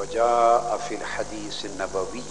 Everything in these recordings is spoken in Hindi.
वजा फिल हदीस नबवी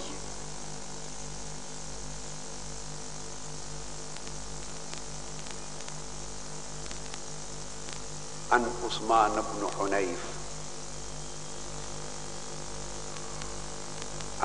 अन उस्मान बन हुनैफ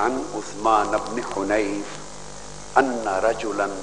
अन उस्मान बन हुनैफ अन्न रजुलन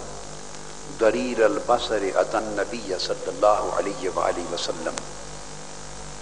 दरीर अलबसर अतन नबी सल्लल्लाहु अलैहि वसल्लम फ़काल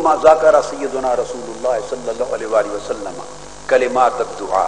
सुम्मा जाकर सैदना रसूलुल्लाह सल्लल्लाहु अलैहि वसल्लम कलिमात दुआ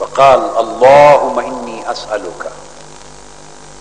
फ़काल अल्लाहुम्मा इन्नी अस्अलुका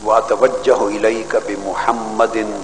व अतवज्जहु इलैका बिमुहम्मदिन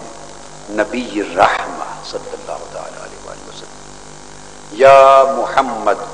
नबी रहमा सल्लल्लाहु अलैहि वसल्लम या मुहम्मद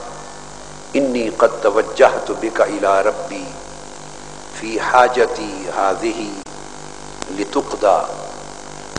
इन्नी कद तवज्जहतु बिका इला रब्बी फ़ी हाजती हाजिही लितुक़दा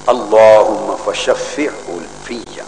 अल्लाहुम्मा फशफ़िअ फ़िय्या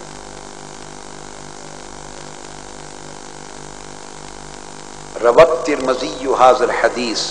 रवत तिरमजी हाजल हदीस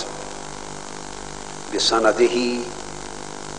बिसनदही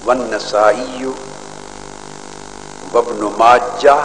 वन नसाई वबन माजा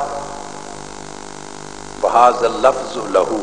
वहाजल लफ्ज लहू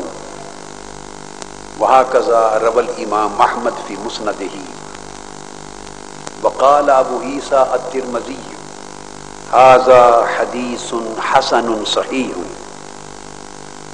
वहा कज़ा रवल इमाम अहमद फ़ी मुसनदही वक़ाल अबू ईसा अतिरमजी हाजा हदीसन हसन सही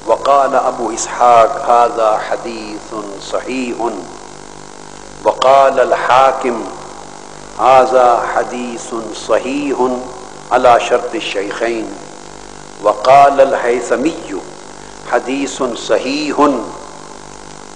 वक़ाल अबू इसहाक हाजा हदीस सही वक़ाल हाकिम हाजा हदीस सही अला शर्त शेखैन वक़ाल हैसमी हदीस सही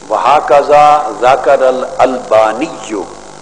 वहाकजा जाकर अलबानी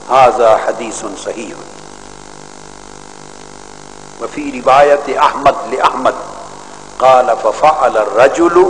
हाजा हदीस सही वफ़ी रिवायत अहमद अहमद काल फ़फ़ाल रजुल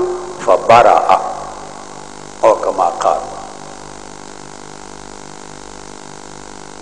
फ़बरा और कमा काल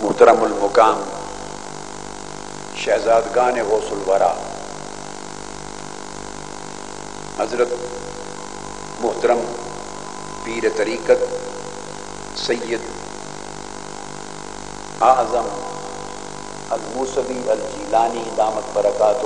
मुहतरमुल शहजादगान गौसुलवरा हज़रत मुहतरम पीर तरीकत सैयद आज़म अलमूसवी अलजीलानी दामत बरक़ात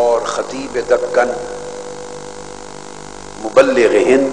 और ख़तीब दक्कन मुबलग हिंद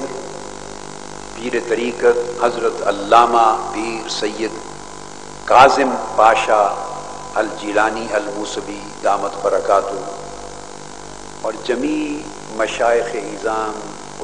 पीर तरीकत हज़रत अल्लामा पीर सैद काजिम पाशा अलजीलानी अलमूसवी दामत बरक़ात और जमी मशाइ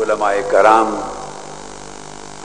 उलमाए कराम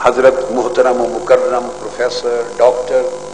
हज़रत मोहतरम मुकर्रम प्रोफेसर डॉक्टर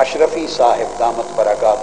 अशरफी साहिब दामत बरक़ात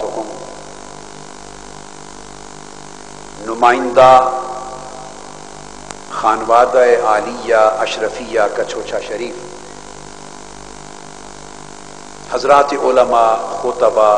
नुमाइंदा खानवाद आलिया अशरफिया कछोछा शरीफ। हजरात ओलमा खुतबा,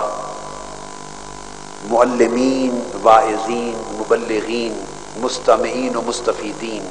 मुअल्लिमीन, वाइजीन मुबलगिन मुस्तमीन व मुस्तफ़ीदीन।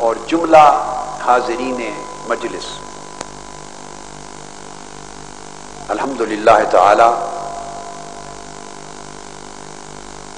और जुमला हाजरीन मजलिस। अल्हम्दुलिल्लाह ताला,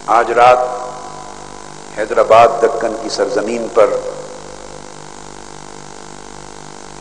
आज रात हैदराबाद दक्कन की सरजमीन पर,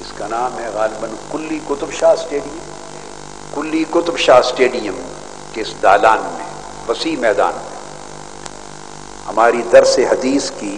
इसका नाम है गालबन कुल्ली कुतुब शाह स्टेडियम। कुल्ली कुतुब शाह स्टेडियम के इस दालान में, वसी मैदान में, हमारी दरस हदीस की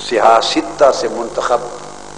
सियासता से मुंतखब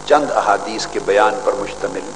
चंद अहादीस के बयान पर मुश्तमिल।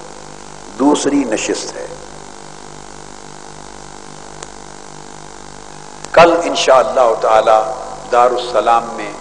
दूसरी नशस्त है। कल ताला दारुसलाम में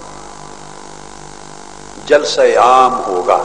जलस आम होगा।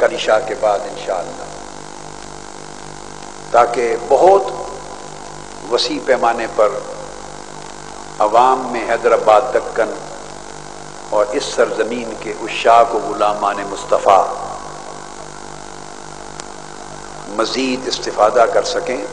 कल के बाद इंशा ताकि बहुत वसी पैमाने पर अवाम में हैदराबाद दक्कन और इस सरजमीन के उशाक गुलामान मुस्तफ़ा मज़ीद इस्तेफादा कर सकें।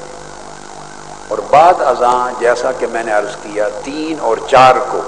और बाद अजान जैसा कि मैंने अर्ज़ किया, तीन और चार को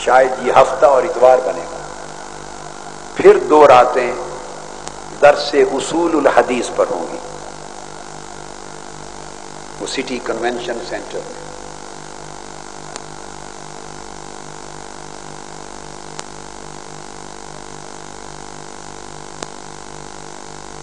शायद ये हफ़्ता और इतवार बनेगा। फिर दो रातें दर से उसूल हदीस पर होंगी। वो सिटी कन्वेंशन सेंटर में।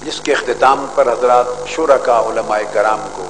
जिसके अख्ताम पर हज़रत शुरा का कराम को,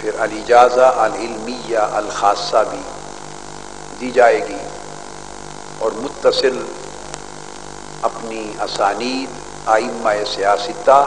फिर अलीजाजा अलमिया अलखासा भी दी जाएगी और मुतसिल अपनी असानीद, आइम्मा सियासता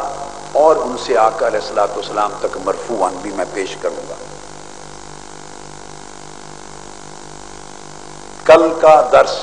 और उनसे आकर सलाम तक मरफूआन भी मैं पेश करूँगा। कल का दर्स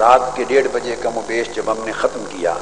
रात के डेढ़ बजे का मुबेश जब हमने ख़त्म किया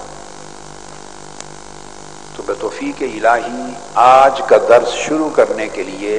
तो बतौफी के इलाही। आज का दर्स शुरू करने के लिए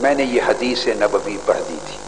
मैंने ये हदीस नबवी पढ़ दी थी।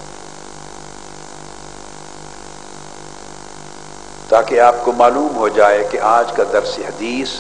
ताकि आपको मालूम हो जाए कि आज का दर्स हदीस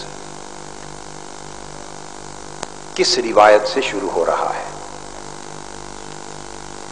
किस रिवायत से शुरू हो रहा है।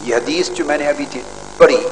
यह हदीस जो मैंने अभी पढ़ी,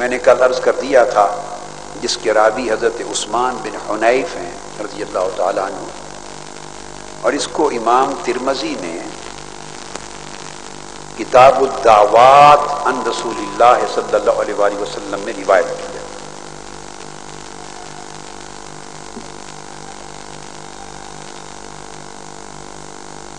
मैंने कल अर्ज़ कर दिया था, जिसके रावी हज़रत उस्मान बिन हुनैफ हैं। रज़ी अल्लाह तु और इसको इमाम तिरमजी ने किताब अन रसूल सल्लल्लाहु अलैहि वसल्लम रिवायत की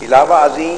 इलावा अजी,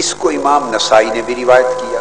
इसको इमाम नसाई ने भी रिवायत किया।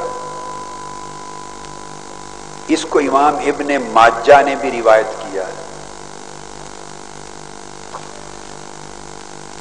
इसको इमाम इब्ने माजा ने भी रिवायत किया है।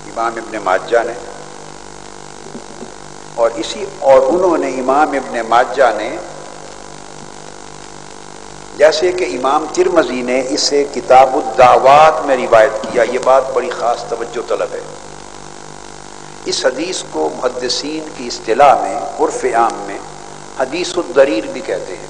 इमाम इब्ने माजा ने और इसी और उन्होंने इमाम इब्ने माजा ने जैसे कि इमाम तिरमजी ने इसे किताबुद्दावात में रिवायत किया, ये बात बड़ी ख़ास तवज्जो तलब है। इस हदीस को मुहदसिन की अतलाह में, उर्फ़ आम में हदीसुद्दरीर भी कहते हैं।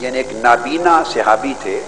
यानी एक नाबीना सिहाबी थे,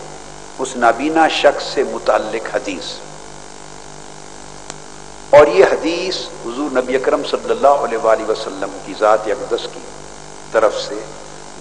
उस नाबीना शख्स से मुतल हदीस। और ये हदीस हजूर नबी अक्रम वसल्लम की ज़ात अकदस की तरफ़ से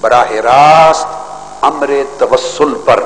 बराह रास्त अमर तवसल पर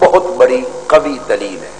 बहुत बड़ी कवि दलील है,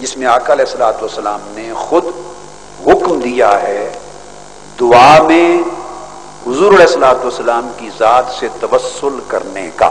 जिसमें आकल सलाम ने खुद हुक्म दिया है, दुआ में हजूर सलाम की ज़ात से तवसल करने का।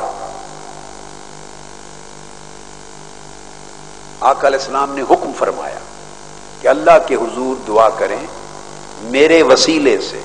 इस्लाम ने हुक्म फरमाया कि अल्लाह के हुजूर दुआ करें मेरे वसीले से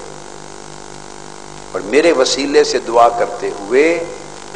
और मेरे वसीले से दुआ करते हुए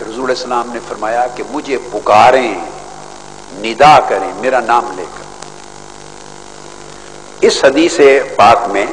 रजूल इस्लाम ने फरमाया कि मुझे पुकारें, निदा करें, मेरा नाम लेकर। इस हदीस पाक में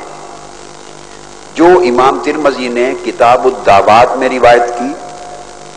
जो इमाम तिरमजी ने किताब दावात में रिवायत की,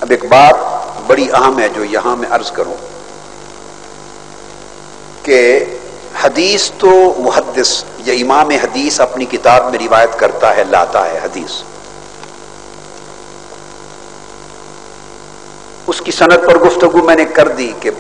अब एक बात बड़ी अहम है जो यहाँ मैं अर्ज़ करूँ कि हदीस तो मुहदस या इमाम हदीस अपनी किताब में रिवायत करता है, लाता है हदीस। उसकी सनत पर गुफ्तगु मैंने कर दी कि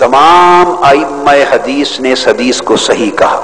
तमाम आइम हदीस ने इस हदीस को सही कहा।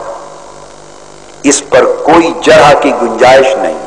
इस पर कोई जरा की गुंजाइश नहीं।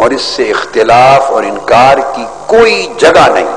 और इससे इख्तिलाफ और इनकार की कोई जगह नहीं।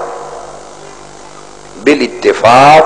बिल इत्तेफाक,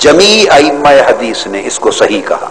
जमी आइम हदीस ने इसको सही कहा।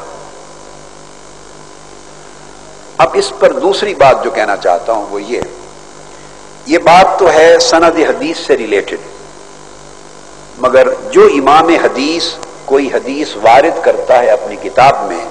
अब इस पर दूसरी बात जो कहना चाहता हूँ वो ये ये बात तो है सनद हदीस से रिलेटेड। मगर जो इमाम हदीस कोई हदीस वारिद करता है अपनी किताब में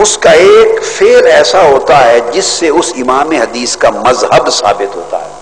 उसका एक फेर ऐसा होता है जिससे उस इमाम हदीस का मज़हब साबित होता है।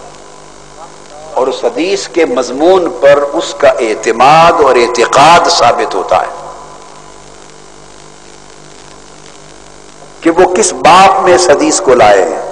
और उस हदीस के मजमून पर उसका एतमाद और एतकाद साबित होता है कि वो किस बाप में इस हदीस को लाए हैं।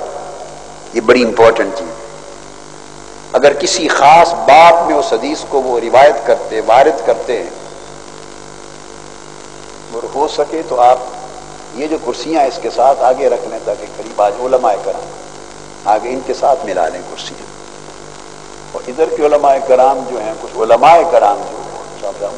ये बड़ी इंपॉर्टेंट चीज़ अगर किसी खास बाप में उस हदीस को वो रिवायत करते, वारिद करते हैं, और हो सके तो आप ये जो कुर्सियाँ इसके साथ आगे रख लें ताकि करीब आज ओलमाए करा आगे इनके साथ मिला लें कुर्सियाँ। और इधर के उलमाए कराम जो हैं, कुछ उलमाए कराम जो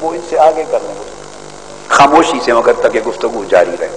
वो इनसे आगे कर को खामोशी से मगर तक गुफ्तगु जारी रहे।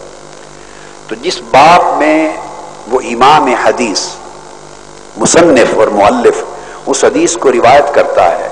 तो जिस बाप में वो इमाम हदीस मुसन्फ और मुअल्लिफ, उस हदीस को रिवायत करता है,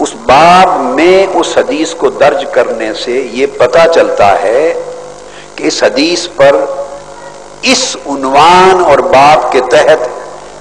उस बाब में उस हदीस को दर्ज करने से ये पता चलता है कि इस हदीस पर इस उनवान और बाब के तहत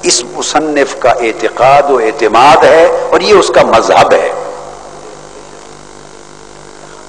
इस मुसन्फ का एतकाद एतमाद है और ये उसका मज़हब है।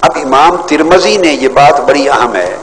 अब इमाम तिरमजी ने यह बात बड़ी अहम है।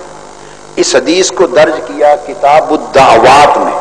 इस हदीस को दर्ज किया किताब किताबुद्दावात में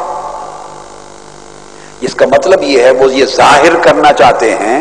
इसका मतलब यह है वो ये ज़ाहिर करना चाहते हैं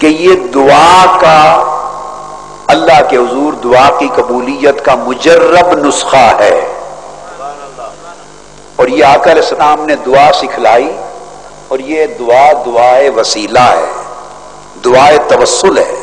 कि ये दुआ का अल्लाह के हजूर दुआ की कबूलियत का मुजर्रब नुस्खा है। और ये आकर इस्लाम ने दुआ सिखलाई, और ये दुआ दुआए वसीला है, दुआए तवस्सुल है।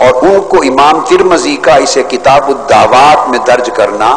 और उनको इमाम तिरमजी का इसे किताब दावात में दर्ज करना,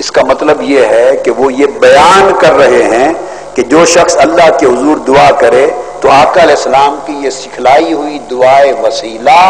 इसका मतलब यह है कि वो ये बयान कर रहे हैं कि जो शख्स अल्लाह के हजूर दुआ करे तो इस्लाम की ये सिखलाई हुई दुआए वसीला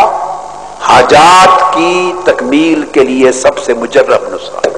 हाजात की तकमील के लिए सबसे मुजर्रब नुस्खा।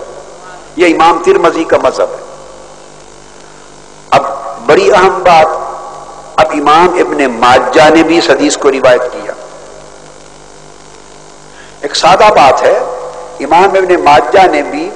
यह इमाम तिरमजी का मज़हब है। अब बड़ी अहम बात, अब इमाम इबन माजा ने भी इस हदीस को रिवायत किया। एक सादा बात है, इमाम इबन माजा ने भी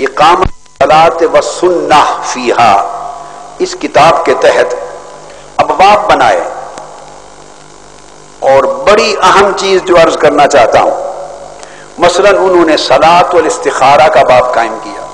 इकाम सलात व सुन्ना फीहा, इस किताब के तहत अबवाब बनाए। और बड़ी अहम चीज़ जो अर्ज़ करना चाहता हूँ। मसलन उन्होंने सलात और इस्तारा का बाप कायम किया।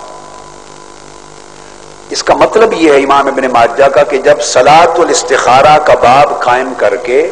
इसका मतलब यह है इमाम इबन माजा का कि जब सलात और इस्तारा का बाब कायम करके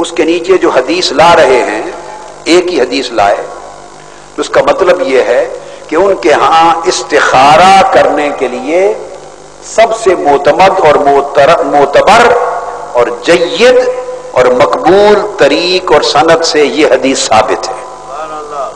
उसके नीचे जो हदीस ला रहे हैं, एक ही हदीस लाए तो उसका मतलब यह है कि उनके यहाँ इस्तारा करने के लिए सबसे मोतमद और मोतबर और जयद और मकबूल तरीक और सनत से यह हदीस साबित है।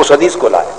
उस हदीस को लाए।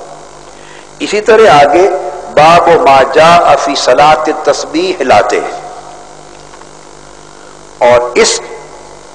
इसी तरह आगे, बाब माजा अफी सलात तस्बी हिलाते हैं। और इस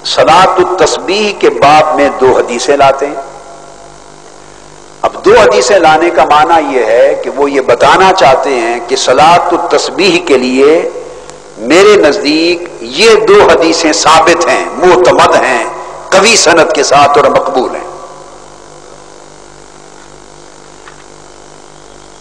सलात तस्बीह के बाब में दो हदीसें लाते हैं। अब दो हदीसें लाने का माना यह है कि वो ये बताना चाहते हैं कि सलात तस्बीह के लिए मेरे नज़दीक ये दो हदीसें साबित हैं, मोतमद हैं, कवि सनत के साथ और मकबूल हैं।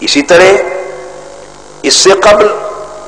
इसी तरह, इससे कबल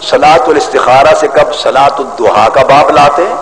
सलात इस्तारा से कब सलात दुहा का बाब लाते हैं,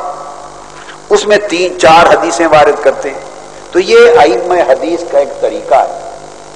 उसमें तीन, चार हदीसें वारिद करते हैं। तो ये आइम हदीस का एक तरीका है।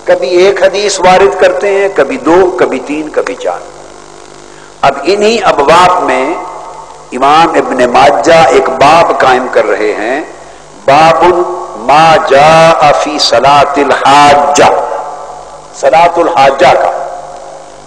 कभी एक हदीस वारिद करते हैं, कभी दो, कभी तीन, कभी चार। अब इन्हीं अबवाब में इमाम इबन माजा एक बाब कायम कर रहे हैं। बाबुल मा जा अफी सलातिल हाजा। सलातुल हाजा का।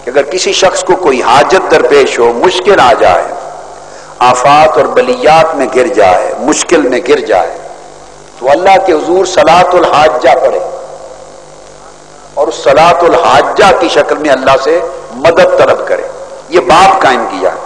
कि अगर किसी शख्स को कोई हाजत दरपेश हो, मुश्किल आ जाए, आफात और बलियात में गिर जाए, मुश्किल में गिर जाए तो अल्लाह के हजूर सलातुल हाजा पढ़े। और उस सलातुल हाजा की शक्ल में अल्लाह से मदद तलब बाप कायम किया।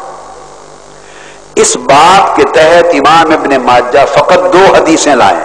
इस बाप के तहत इमाम इबन माजा फकत दो हदीसें लाए।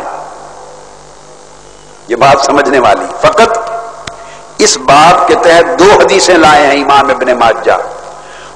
ये बात समझने वाली। फकत इस बाप के तहत दो हदीसें लाए हैं इमाम इबन माजा।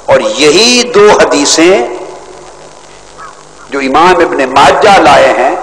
और यही दो हदीसें जो इमाम इबन माजा लाए हैं,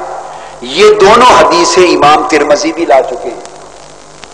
ये दोनों हदीसें इमाम तिरमजी भी ला चुके हैं।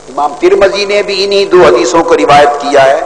इमाम तिरमजी ने भी इन्हीं दो हदीसों को रिवायत किया है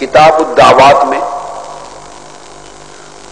किताब दावात में।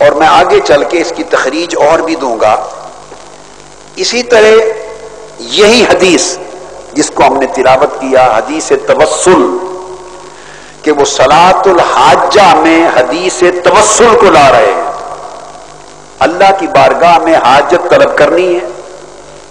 और मैं आगे चल के इसकी तखरीज और भी दूँगा। इसी तरह यही हदीस जिसको हमने तिलावत किया, हदीस तवस्सुल, कि वो सलातुल हाजा में हदीस तवस्सुल को ला रहे हैं। अल्लाह की बारगाह में हाजत तलब करनी है,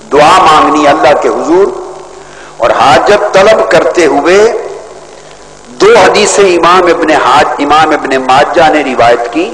दुआ मांगनी अल्लाह के हुजूर, और हाजत तलब करते हुए दो हदीसें इमाम इबन हाज, इमाम इबन माजा ने रिवायत की।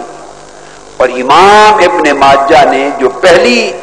और इमाम इबन माजा ने जो पहली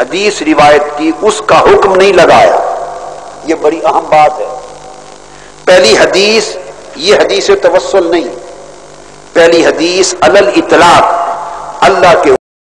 हदीस रिवायत की, उसका हुक्म नहीं लगाया। यह बड़ी अहम बात है। पहली हदीस, ये हदीस तवसल नहीं। पहली हदीस अलल इतलाक, अल्लाह के